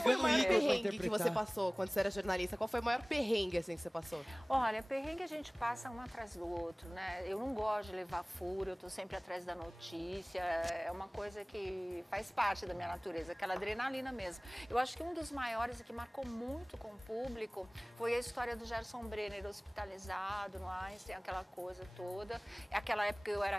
foi o maior perrengue que você passou quando você era jornalista? Qual foi o maior perrengue assim que você passou? Olha, perrengue a gente passa um atrás do outro, né? Eu não gosto de levar furo, eu tô sempre atrás da notícia. É uma coisa que faz parte da minha natureza, aquela adrenalina mesmo. Eu acho que um dos maiores e que marcou muito com o público foi a história do Gerson Brenner hospitalizado no Einstein, aquela coisa toda. Aquela época eu era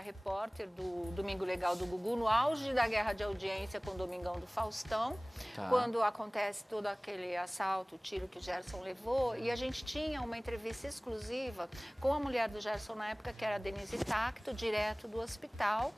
repórter do Domingo Legal do Gugu, no auge da guerra de audiência com o Domingão do Faustão, Tá. quando acontece todo aquele assalto, o tiro que o Gerson levou, e a gente tinha uma entrevista exclusiva com a mulher do Gerson na época, que era a Denise Tacto, direto do hospital.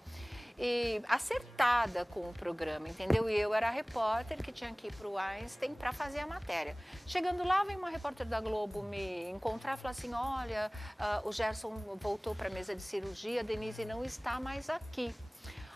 E acertada com o programa, entendeu? E eu era a repórter que tinha que ir para o Einstein para fazer a matéria. Chegando lá, vem uma repórter da Globo me encontrar e falar assim: olha, ah, o Gerson voltou para a mesa de cirurgia, a Denise não está mais aqui.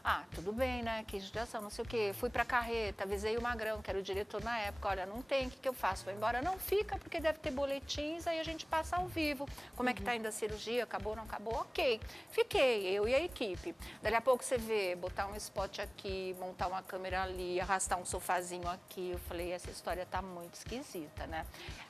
Ah, tudo bem, né? Que judiação, não sei o quê. Fui pra carreta, avisei o Magrão, que era o diretor na época. Olha, não tem, o que, que eu faço? Vou embora? Não, fica, porque deve ter boletins, aí a gente passa ao vivo. Como é que tá indo a cirurgia? Acabou, não acabou? Ok. Fiquei, eu e a equipe. Dali a pouco você vê, botar um spot aqui, montar uma câmera ali, arrastar um sofazinho aqui. Eu falei, essa história tá muito esquisita, né?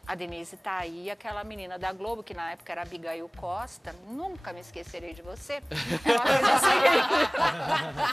A Denise tá aí, aquela menina da Globo, que na época era Abigail Costa, nunca me esquecerei de você. Ela fez assim.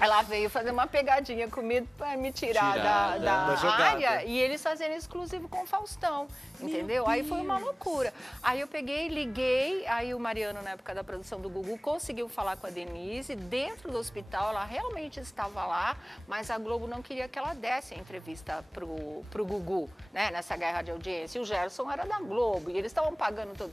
Ela veio fazer uma pegadinha comigo para me tirar, Tirar da, da- da da área e eles fazendo exclusivo com o Faustão, entendeu? Aí foi uma loucura. Aí eu peguei, liguei, aí o Mariano, na época da produção do Gugu, conseguiu falar com a Denise dentro do hospital, ela realmente estava lá, mas a Globo não queria que ela desse a entrevista pro, pro Gugu, né, nessa guerra de audiência. E o Gerson era da Globo e eles estavam pagando todo o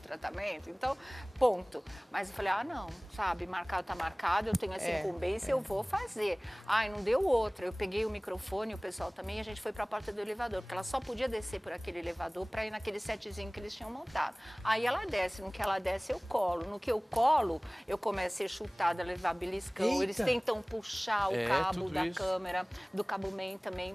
tratamento, então, ponto. Mas eu falei, ah, não, sabe, marcado tá marcado, eu tenho essa É, incumbência, eu vou fazer. Ai, não deu outra. Eu peguei o microfone, o pessoal também, e a gente foi para a porta do elevador, porque ela só podia descer por aquele elevador para ir naquele setzinho que eles tinham montado. Aí ela desce, no que ela desce, eu colo. No que eu colo, eu começo a ser chutada, levar beliscão. Eles Eita! tentam puxar o É, cabo da isso. câmera, do cabo man também,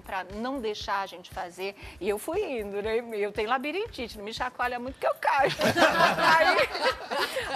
para não deixar a gente fazer. E eu fui indo, né? Eu tenho labirintite, não me chacoalha muito que eu caio. aí,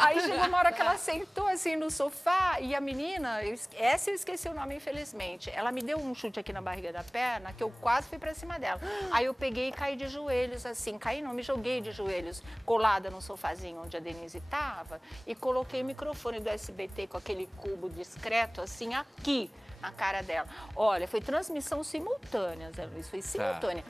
aí chegou uma hora que ela sentou assim no sofá e a menina, eu esque- essa eu esqueci o nome, infelizmente. Ela me deu um chute aqui na barriga da perna que eu quase fui pra cima dela. Aí eu peguei e caí de joelhos, assim, caí não, me joguei de joelhos, colada no sofazinho onde a Denise estava e coloquei o microfone do SBT com aquele cubo discreto, assim, aqui na cara dela. Olha, foi transmissão simultânea, Zé Luiz, foi simultânea.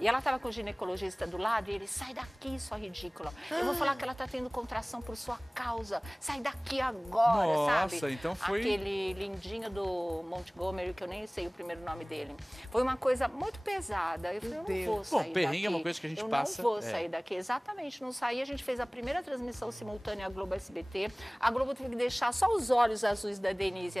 E ela estava com o ginecologista do lado e ele, sai daqui, sua ridícula. Eu vou falar que ela está tendo contração por sua causa. Sai daqui agora, Nossa, sabe? então foi- Aquele lindinho do Montgomery, que eu nem sei o primeiro nome dele. Foi uma coisa muito pesada. Eu falei, eu não vou Bom, sair perrengue daqui. é uma coisa que a gente eu passa, não vou é. sair daqui. Exatamente, não saí. A gente fez a primeira transmissão simultânea Globo SBT. A Globo teve que deixar só os olhos azuis da Denise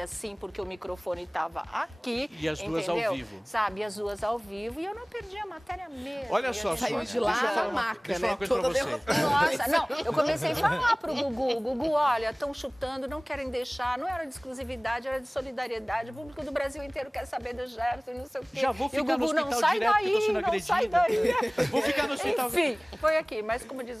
assim, porque o microfone estava aqui. E as duas ao entendeu? vivo. Sabe, as duas ao vivo. E eu não perdi a matéria mesmo. Olha só, gente- Saiu de lá deixa eu na uma- maca, deixa eu falar né? uma coisa pra Toda você. Nossa, não, eu comecei a falar pro Gugu, Gugu, olha, estão chutando, não querem deixar, não era de exclusividade, era de solidariedade, o público do Brasil inteiro quer saber do Gerson e não sei o quê. Já vou e o ficar no Gugu, não hospital sai direto daí, não sai daí. Vou ficar no hospital. Enfim, foi aqui, mas como diz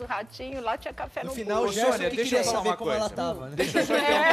o Ratinho, lá tinha café no, No final, o Gerson Sônia, que deixa queria eu falar saber como ela coisa. tava, né? Deixa eu só